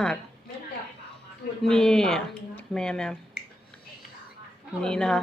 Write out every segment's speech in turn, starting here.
มากนี่แม่แม่นี่นะคะ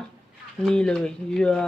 นี่เลยยา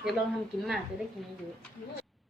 เดี๋ยวลองทำกินหมากจะได้กินเยอะ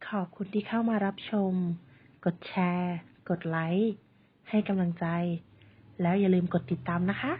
ขอบคุณที่เข้ามารับชม กดแชร์ กดไลค์ ให้กำลังใจ แล้วอย่าลืมกดติดตามนะคะ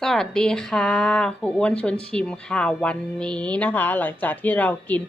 สวัสดีค่ะครูอ้วนชวนชิมค่ะวันนี้นะคะ หลังจากที่เรากิน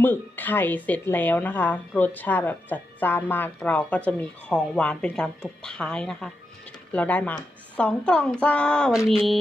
หมึกไข่เสร็จแล้วนะคะ รสชาติแบบจัดจ้านมากเราก็จะมีของหวานเป็นการตบท้ายนะคะ เราได้มาสองกล่องจ้าวันนี้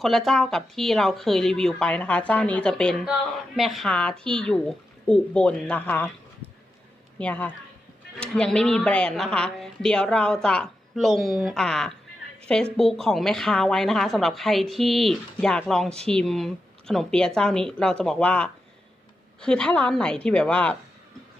คนละเจ้ากับที่เราเคยรีวิวไปนะคะ เจ้านี้จะเป็นแม่ค้าที่อยู่อุบลนะคะ เนี่ยค่ะ ยังไม่มีแบรนด์นะคะ เดี๋ยวเราจะลงอ่า Facebook ของแม่ค้าไว้นะคะสำหรับใครที่อยากลองชิมขนมเปี๊ยะเจ้านี้เราจะบอกว่า คือถ้าร้านไหนที่แบบว่า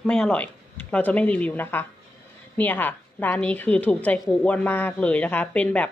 ไม่อร่อย เราจะไม่รีวิวนะคะ เนี่ยค่ะ ร้านนี้คือถูกใจครูอ้วนมากเลยนะคะ เป็นแบบ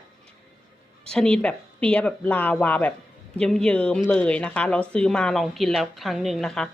ชนิดแบบเปี๊ยะแบบลาวาแบบเยิ้มๆเลยนะคะ เราซื้อมาลองกินแล้วครั้งหนึ่งนะคะ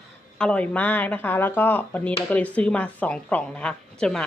อร่อยมากนะคะ แล้วก็วันนี้เราก็เลยซื้อมาสองกล่องนะคะ จะมา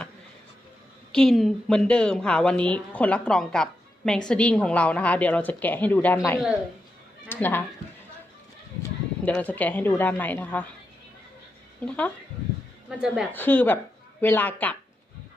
กินเหมือนเดิมค่ะ วันนี้คนละกล่องกับแมงสดิ้งของเรานะคะ เดี๋ยวเราจะแกะให้ดูด้านในกินเลยนะคะ เดี๋ยวเราจะแกะให้ดูด้านในนะคะ นี่นะคะ มันจะแบบคือแบบเวลากัด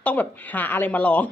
ต้องแบบหาอะไรมาลอง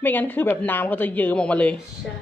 ไม่งั้นคือแบบน้ำเขาจะเยิ้มออกมาเลย ใช่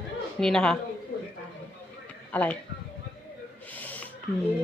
นี่นะคะ อะไรอืม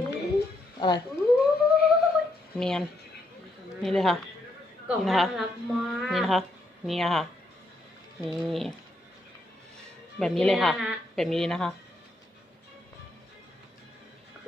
อะไรเมียนนี่เลยค่ะ กล่องนี่นะคะน่ารักมากนี่นะคะนี่ค่ะ นี่ แบบนี้เลยค่ะ แบบนี้เลยนะคะ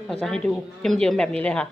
เราจะให้ดูเยิ้มๆแบบนี้เลยค่ะ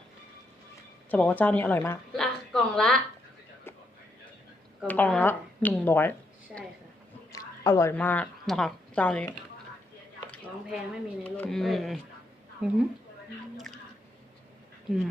จะบอกว่าเจ้านี้อร่อยมากละกล่องละกล่องละหนึ่งร้อยใช่ค่ะ อร่อยมากนะคะ เจ้านี้ของแพงไม่มีในโลกอืเอ้ยมอืมอืม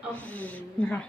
เอาของหนูนะคะ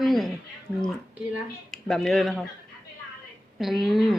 อืมอืมกินนะแบบนี้เลยนะครับ อืม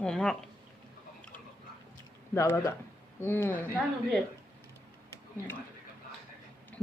หอมมากเดี๋ยวเราจะอืมน่าหนูเผ็ด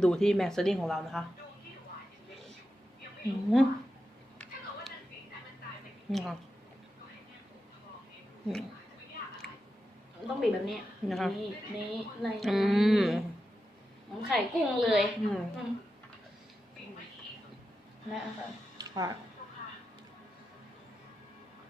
ดูที่แมสเซอริงของเรานะคะอืมนี่ค่ะอืม ต้องบีบแบบนี้นะคะ นี่นี่ในอืมน้ำไข่กุ้งเลยอืมอืมนะคะค่ะ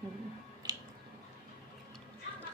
อืม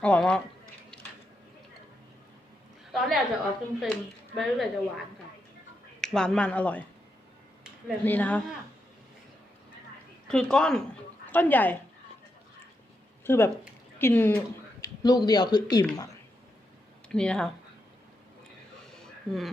อร่อยมากตอนแรกจะออกเค็มๆไปเรื่อยๆจะหวานค่ะหวานมันอร่อย แบบนี่นะคะ คือก้อนก้อนใหญ่ คือแบบกินลูกเดียวคืออิ่มอะ นี่นะคะ อืม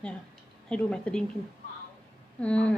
เนี่ย ให้ดูแม็กซ์ดิ้งกิน อืม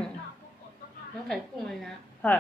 น้ำไข่กุ้งเลยนะใช่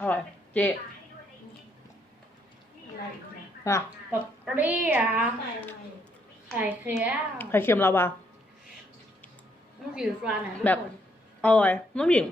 อร่อย เจ๊ อะไรอีกนะอะกับเปรี้ยวไข่เค็มไข่เค็มลาวาน้ำผิวฟ้านะทุกแบบ คนอร่อยน้ำหญิง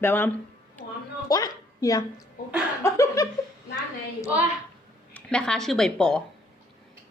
แบบว่าหอมเนาะว้าเฮียร้านไหนโอ้ยแม่ค้าชื่อใบปอ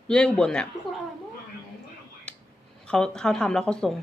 อยู่ในอุบลเนี่ยทุกคนอร่อยมากเขาเขาทำแล้วเขาส่ง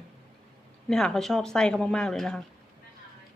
นี่ค่ะเขาชอบไส้เขามากๆเลยนะคะ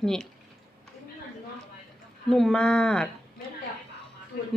นี่ นุ่มมาก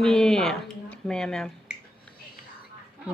นี่แม่แม่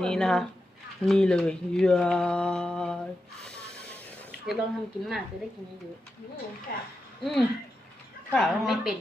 นี่นะคะนี่เลยยาเดี๋ยวลองทำกินหมากจะได้กินเยอะอืมค่ะทำไม่เป็น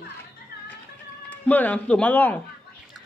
เมื่อหลังสูมาล่อง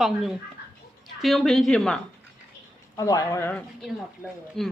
กล่องหนึ่งที่ต้องพิงชิมอะ อร่อยอร่อยแล้วกินหมดเลย อืม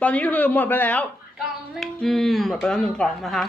ตอนนี้คือหมดไปแล้ว กล่องหนึงอืม หมดไปแล้วหนึ่งกล่องนะคะ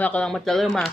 เรากำลังมาจะเริ่มมา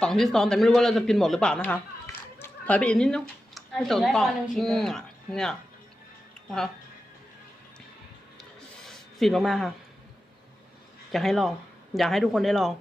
กล่องที่สองแต่ไม่รู้ว่าเราจะกินหมดหรือเปล่านะคะถ อยไปอีกนิดนึงเอาไม่ชิ้ถึนงแรกกล่องมาหนึ่งชิ้นอืมเนี่ยนะคะฟินมากๆค่ะ อยากให้ลอง อยากให้ทุกคนได้ลอง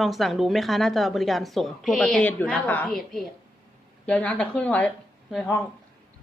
ลองสั่งดูไหมคะ น่าจะบริการส่งทั่วประเทศอยู่นะคะเพจเพจเดี๋ยวนะจะขึ้นไว้ในห้อง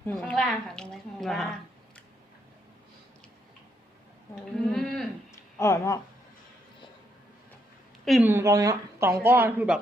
อืมข้างล่างค่ะลงไว้ข้างล่างนะคะอือืมมอร่อยมากอิ่มตอนเนี้ยสองก้อนคือแบบ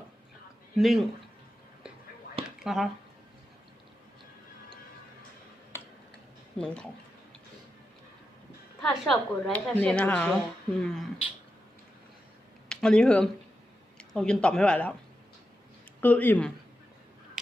นิ่งนะคะ หนึ่งของ ถ้าชอบกดไลค์ถ้าชนี่อบกนะดคะ แชร์อืม อันนี้คือเรากินต่อไม่ไหวแล้ว คืออิ่ม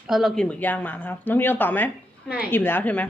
เพราะเรากินหมึกย่างมานะครับน้องพี่เอาต่อไหม ไม่อิ่มแล้วใช่ไหม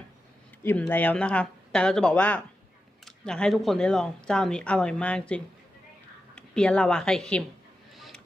อิ่มแล้วนะคะ แต่เราจะบอกว่า อยากให้ทุกคนได้ลองเจ้านี้อร่อยมากจริง เปียะลาวาไข่เค็ม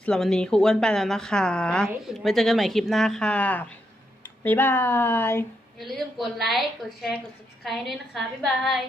สำหรับวันนี้ครูอ้วนไปแล้วนะคะ ไว้เจอกันใหม่คลิปหน้าค่ะ บ๊ายบาย อย่าลืมกดไลค์ กดแชร์ กด subscribe ด้วยนะคะ บ๊ายบาย